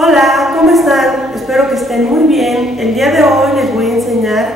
Hola, ¿cómo están? Espero que estén muy bien. El día de hoy les voy a enseñar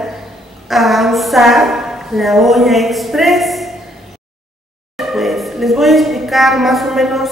a usar la olla express. Pues les voy a explicar más o menos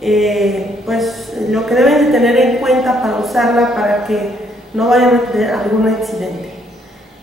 eh, pues lo que deben de tener en cuenta para usarla para que no vayan a tener algún accidente.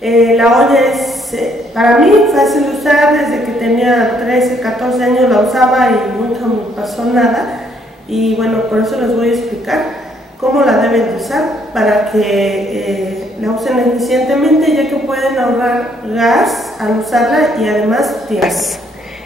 Eh, la olla es eh, para mí fácil de usar, desde que tenía 13, 14 años la usaba y nunca me pasó nada y bueno, por eso les voy a explicar cómo la deben usar para que eh, la usen eficientemente ya que pueden ahorrar gas al usarla y además tiempo.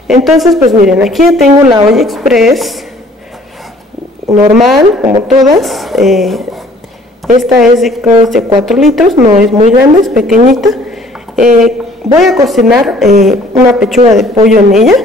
Entonces pues miren, aquí tengo la olla express normal como todas. Eh, esta es de, 4 litros, no es muy grande, es pequeñita. Eh, voy a cocinar una pechuga de pollo en ella.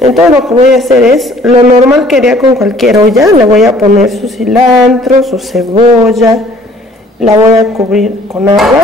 Entonces lo que voy a hacer es, lo normal que haría con cualquier olla, le voy a poner su cilantro, su cebolla, la voy a cubrir con agua.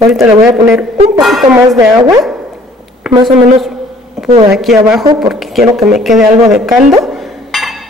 Ahorita le voy a poner un poquito más de agua, más o menos por aquí abajo porque quiero que me quede algo de caldo.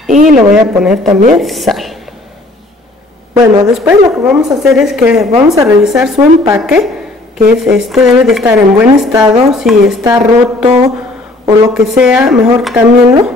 Y le voy a poner también sal. Bueno, después lo que vamos a hacer es que vamos a revisar su empaque que es este debe de estar en buen estado si está roto o lo que sea mejor cámbienlo.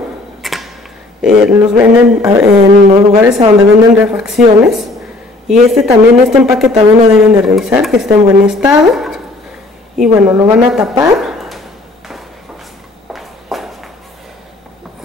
Eh, los venden en los lugares a donde venden refacciones. Y este también este empaque también lo deben de revisar que esté en buen estado. Y bueno lo van a tapar.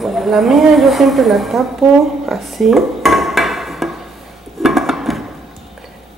Bueno la mía yo siempre la tapo así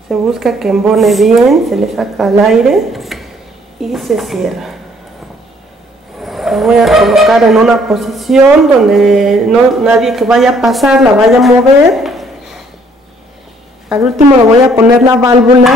se busca que embone bien, se le saca el aire y se cierra. Voy a colocar en una posición donde no, nadie que vaya a pasar la vaya a mover. Al último le voy a poner la válvula,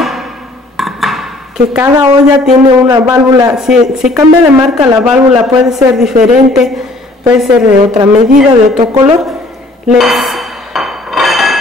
que cada olla tiene una válvula. Si, cambia de marca la válvula puede ser diferente, puede ser de otra medida, de otro color.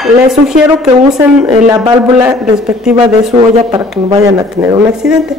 Les sugiero que usen eh, la válvula respectiva de su olla para que no vayan a tener un accidente.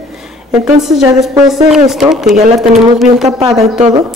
Entonces ya después de esto, que ya la tenemos bien tapada y todo,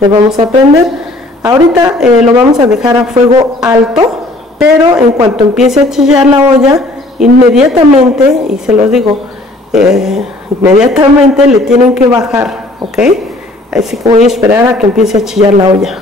le vamos a prender. Ahorita eh, lo vamos a dejar a fuego alto, pero en cuanto empiece a chillar la olla, inmediatamente, y se los digo, eh, inmediatamente le tienen que bajar, ¿ok? Así que voy a esperar a que empiece a chillar la olla.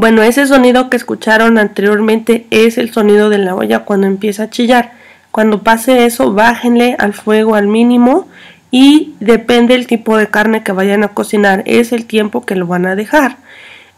Bueno, ese sonido que escucharon anteriormente es el sonido de la olla cuando empieza a chillar. Cuando pase eso, bájenle al fuego al mínimo y depende del tipo de carne que vayan a cocinar, es el tiempo que lo van a dejar.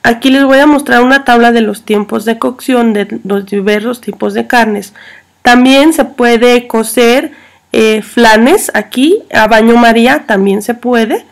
Aquí les voy a mostrar una tabla de los tiempos de cocción de los diversos tipos de carnes. También se puede cocer eh, flanes aquí a baño maría, también se puede,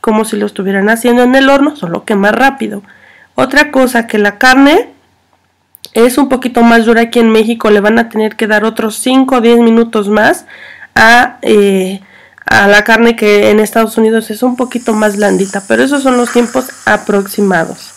como si lo estuvieran haciendo en el horno, solo que más rápido. Otra cosa que la carne es un poquito más dura aquí en México, le van a tener que dar otros 5 o 10 minutos más a, eh, a la carne que en Estados Unidos es un poquito más blandita, pero esos son los tiempos aproximados.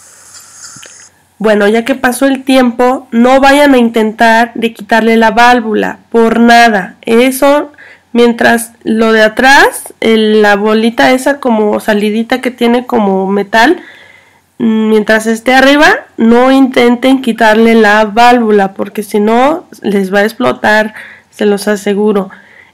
Bueno, ya que pasó el tiempo, no vayan a intentar de quitarle la válvula, por nada. Eso, mientras lo de atrás, la bolita esa como salidita que tiene como metal, mientras esté arriba, no intenten quitarle la válvula porque si no les va a explotar, se los aseguro.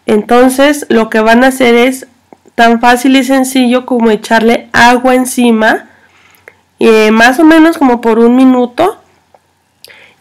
Entonces lo que van a hacer es tan fácil y sencillo como echarle agua encima, eh, más o menos como por un minuto.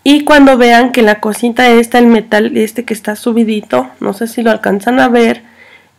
Y cuando vean que la cosita esta, el metal este que está subidito, no sé si lo alcanzan a ver,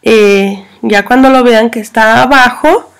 eh, ya cuando lo vean que está abajo,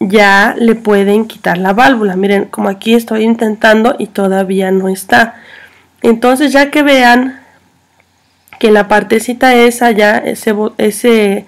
ya le pueden quitar la válvula. Miren, como aquí estoy intentando y todavía no está. Entonces ya que vean que la partecita esa ya, ese, ese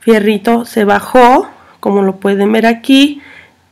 fierrito se bajó, como lo pueden ver aquí,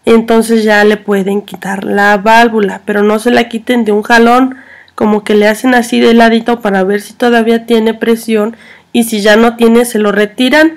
entonces ya le pueden quitar la válvula, pero no se la quiten de un jalón, como que le hacen así de ladito para ver si todavía tiene presión y si ya no tiene se lo retiran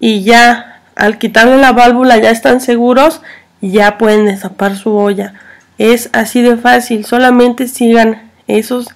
y ya al quitarle la válvula ya están seguros y ya pueden destapar su olla. Es así de fácil, solamente sigan esos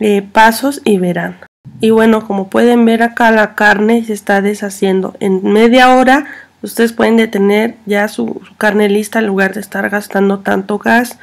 eh, pasos y verán. y bueno como pueden ver acá la carne se está deshaciendo en media hora ustedes pueden detener ya su, carne lista en lugar de estar gastando tanto gas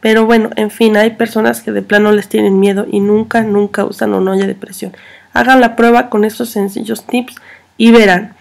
pero bueno en fin hay personas que de plano les tienen miedo y nunca nunca usan una olla de presión hagan la prueba con estos sencillos tips y verán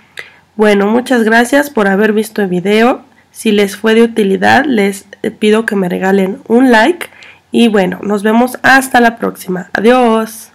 bueno muchas gracias por haber visto el video. Si les fue de utilidad les pido que me regalen un like. Y bueno nos vemos hasta la próxima. Adiós